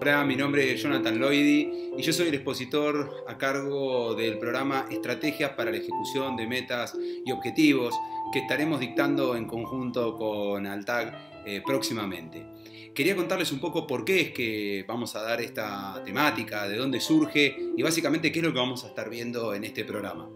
Hola, mi nombre es Jonathan Lloydy y yo soy el expositor a cargo del programa Estrategias para la Ejecución de Metas y Objetivos que estaremos dictando en conjunto con Altag eh, próximamente. Quería contarles un poco por qué es que vamos a dar esta temática, de dónde surge y básicamente qué es lo que vamos a estar viendo en este programa.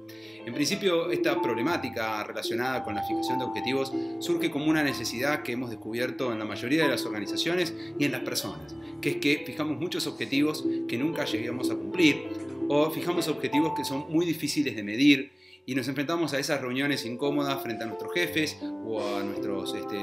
En principio, esta problemática relacionada con la fijación de objetivos surge como una necesidad que hemos descubierto en la mayoría de las organizaciones y en las personas, que es que fijamos muchos objetivos que nunca lleguemos a cumplir o fijamos objetivos que son muy difíciles de medir y nos enfrentamos a esas reuniones incómodas frente a nuestros jefes o a nuestros este,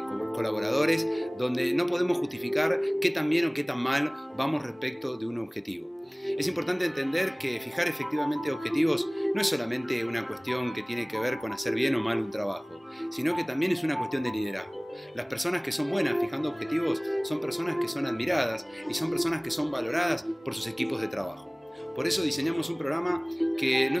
colaboradores, donde no podemos justificar qué tan bien o qué tan mal vamos respecto de un objetivo. Es importante entender que fijar efectivamente objetivos no es solamente una cuestión que tiene que ver con hacer bien o mal un trabajo, sino que también es una cuestión de liderazgo. Las personas que son buenas fijando objetivos son personas que son admiradas y son personas que son valoradas por sus equipos de trabajo. Por eso diseñamos un programa que no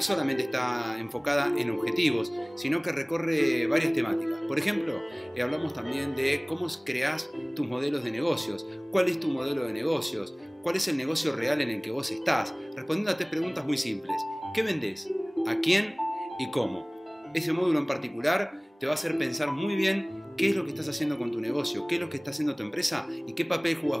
solamente está enfocada en objetivos, sino que recorre varias temáticas. Por ejemplo, eh, hablamos también de cómo creas tus modelos de negocios, cuál es tu modelo de negocios, cuál es el negocio real en el que vos estás, respondiendo a tres preguntas muy simples. ¿Qué vendés? ¿A quién? ¿Y cómo? Ese módulo en particular te va a hacer pensar muy bien qué es lo que estás haciendo con tu negocio, qué es lo que está haciendo tu empresa y qué papel jugas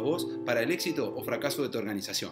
vos para el éxito o fracaso de tu organización.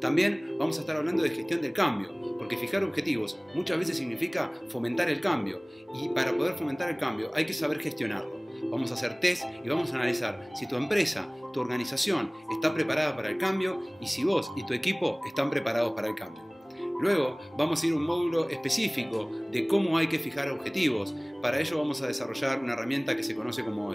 También vamos a estar hablando de gestión del cambio, porque fijar objetivos muchas veces significa fomentar el cambio y para poder fomentar el cambio hay que saber gestionarlo. Vamos a hacer test y vamos a analizar si tu empresa, tu organización está preparada para el cambio y si vos y tu equipo están preparados para el cambio. Luego vamos a ir a un módulo específico de cómo hay que fijar objetivos. Para ello vamos a desarrollar una herramienta que se conoce como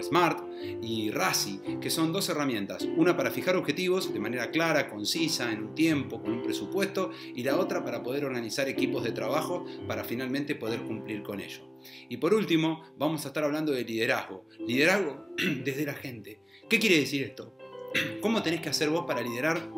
SMART y RASI, que son dos herramientas. Una para fijar objetivos de manera clara, concisa, en un tiempo, con un presupuesto, y la otra para poder organizar equipos de trabajo para finalmente poder cumplir con ello. Y por último, vamos a estar hablando de liderazgo. Liderazgo desde la gente. ¿Qué quiere decir esto? ¿Cómo tenés que hacer vos para liderar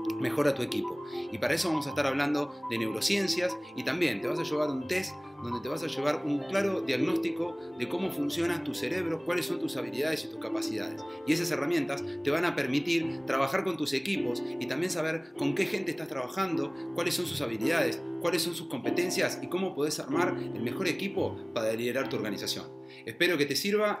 mejor a tu equipo? Y para eso vamos a estar hablando de neurociencias y también te vas a llevar un test donde te vas a llevar un claro diagnóstico de cómo funciona tu cerebro, cuáles son tus habilidades y tus capacidades. Y esas herramientas te van a permitir trabajar con tus equipos y también saber con qué gente estás trabajando, cuáles son sus habilidades, cuáles son sus competencias y cómo puedes armar el mejor equipo para liderar tu organización. Espero que te sirva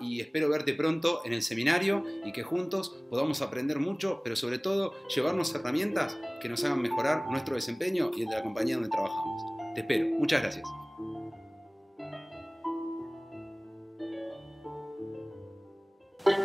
y espero verte pronto en el seminario y que juntos podamos aprender mucho, pero sobre todo llevarnos herramientas que nos hagan mejorar nuestro desempeño y el de la compañía donde trabajamos. Te espero. Muchas gracias.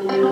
Thank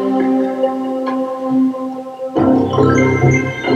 you.